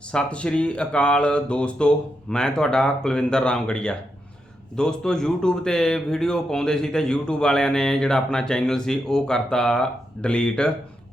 ਸਤਿ ਸ਼੍ਰੀ ਅਕਾਲ ਦੋਸਤੋ, ਮੈਂ ਤੁਹਾਡਾ ਕੁਲਵਿੰਦਰ ਰਾਮਗੜੀਆ। ਦੋਸਤੋ, YouTube ਤੇ ਵੀਡੀਓ ਪਾਉਂਦੇ ਸੀ ਤੇ YouTube ਵਾਲਿਆਂ ਨੇ ਜਿਹੜਾ ਆਪਣਾ ਚੈਨਲ ਸੀ, ਉਹ ਕਰਤਾ ਡਿਲੀਟ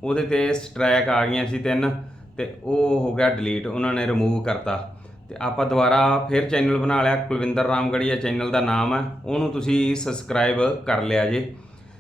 ਉਹਦੇ ਤੇ ਸਟ੍ਰੈਕ ਆ ਗਈਆਂ ਸੀ ਤਿੰਨ, ਤੇ ਉਹ ਹੋ ਗਿਆ ਡਿਲੀਟ ਉਹਨਾਂ ਨੇ ਰਿਮੂਵ ਕਰਤਾ। ਤੇ ਆਪਾਂ ਦੁਬਾਰਾ ਫਿਰ ਚੈਨਲ ਬਣਾ ਲਿਆ, ਕੁਲਵਿੰਦਰ ਰਾਮਗੜੀਆ ਚੈਨਲ ਦਾ ਨਾਮ ਹੈ। ਉਹਨੂੰ ਤੁਸੀਂ ਸਬਸਕ੍ਰਾਈਬ ਕਰ ਲਿਆ ਜੇ।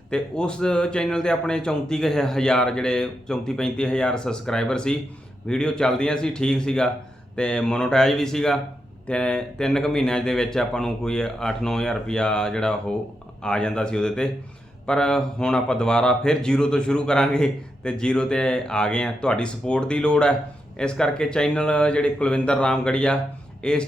ਤੇ ਉਸ ਚੈਨਲ ਤੇ ਆਪਣੇ 34000 ਜਿਹੜੇ 34 35000 ਸਬਸਕ੍ਰਾਈਬਰ ਸੀ ਵੀਡੀਓ ਚੱਲਦੀਆਂ ਸੀ, ਠੀਕ ਸੀਗਾ ਤੇ ਮੋਨੋਟਾਈਜ਼ ਵੀ ਸੀਗਾ ਤੇ ਤਿੰਨ ਕੁ ਮਹੀਨਿਆਂ ਦੇ ਵਿੱਚ ਆਪਾਂ ਨੂੰ ਕੋਈ 8-9000 ਰੁਪਿਆ ਜਿਹੜਾ ਉਹ ਆ ਜਾਂਦਾ ਸੀ ਉਹਦੇ ਤੇ। ਪਰ ਹੁਣ ਆਪਾਂ ਦੁਬਾਰਾ ਫਿਰ ਜ਼ੀਰੋ ਤੋਂ ਸ਼ੁਰੂ ਕਰਾਂਗੇ ਤੇ ਜ਼ੀਰੋ ਤੇ ਆ ਗਏ ਆ ਤੁਹਾਡੀ ਸਪੋਰਟ ਦੀ ਲੋੜ ਹੈ। ਇਸ ਕਰਕੇ ਚੈਨਲ ਜਿਹੜੇ ਕੁਲਵਿੰਦਰ ਰਾਮਗੜੀਆ, ਇਸ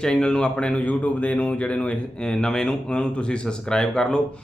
ਚੈਨਲ ਨੂੰ, ਆਪਣੇ ਨੂੰ, YouTube ਦੇ ਨੂੰ, ਜਿਹੜੇ ਨੂੰ ਨਵੇਂ ਨੂੰ, ਉਹਨੂੰ ਤੁਸੀਂ ਸਬਸਕ੍ਰਾਈਬ ਕਰ ਲਓ।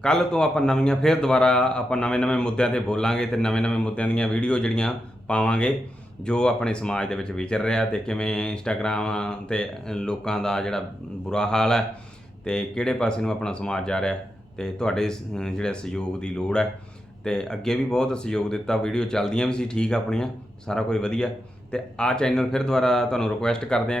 ਕੱਲ ਤੋਂ ਆਪਾਂ ਨਵੀਆਂ ਫਿਰ ਦੁਬਾਰਾ ਆਪਾਂ ਨਵੇਂ-ਨਵੇਂ ਮੁੱਦਿਆਂ ਤੇ ਬੋਲਾਂਗੇ ਤੇ ਨਵੇਂ-ਨਵੇਂ ਮੁੱਦਿਆਂ ਦੀਆਂ ਵੀਡੀਓ ਜਿਹੜੀਆਂ ਪਾਵਾਂਗੇ। ਜੋ ਆਪਣੇ ਸਮਾਜ ਦੇ ਵਿੱਚ ਵਿਚਰ ਰਿਹਾ ਤੇ ਕਿਵੇਂ ਇੰਸਟਾਗ੍ਰam ਤੇ ਲੋਕਾਂ ਦਾ ਜਿਹੜਾ ਬੁਰਾ ਹਾਲ ਹੈ ਤੇ ਕਿਹੜੇ ਪਾਸੇ ਨੂੰ ਆਪਣਾ ਸਮਾਜ ਜਾ ਰਿਹਾ ਤੇ ਤੁਹਾਡੇ ਜਿਹੜੇ ਸਹਿਯੋਗ ਦੀ ਲੋੜ ਹੈ ਤੇ ਅੱਗੇ ਵੀ ਬਹੁਤ ਸਹਿਯੋਗ ਦਿੱਤਾ, ਵੀਡੀਓ ਚੱਲਦੀਆਂ ਵੀ ਸੀ, ਠੀਕ ਆਪਣੀਆਂ, ਸਾਰਾ ਕੁਝ ਵਧੀਆ। ਤੇ ਆ ਚੈਨਲ ਫਿਰ ਦੁਬਾਰਾ ਤੁਹਾਨੂੰ ਰਿਕੁਐਸਟ ਕਰਦੇ ਆ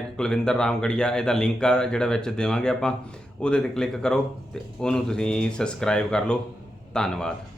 ਕਿ ਕੁਲਵਿੰਦਰ ਰਾਮਗੜੀਆ, ਇਹਦਾ ਲਿੰਕ ਆ ਜਿਹੜਾ ਵਿੱਚ ਦੇਵਾਂਗੇ ਆਪਾਂ, ਉਹਦੇ ਤੇ ਕਲਿੱਕ ਕਰੋ ਤੇ ਉਹਨੂੰ ਤੁਸੀਂ ਸਬਸਕ੍ਰਾਈਬ ਕਰ ਲਓ। ਧੰਨਵਾਦ।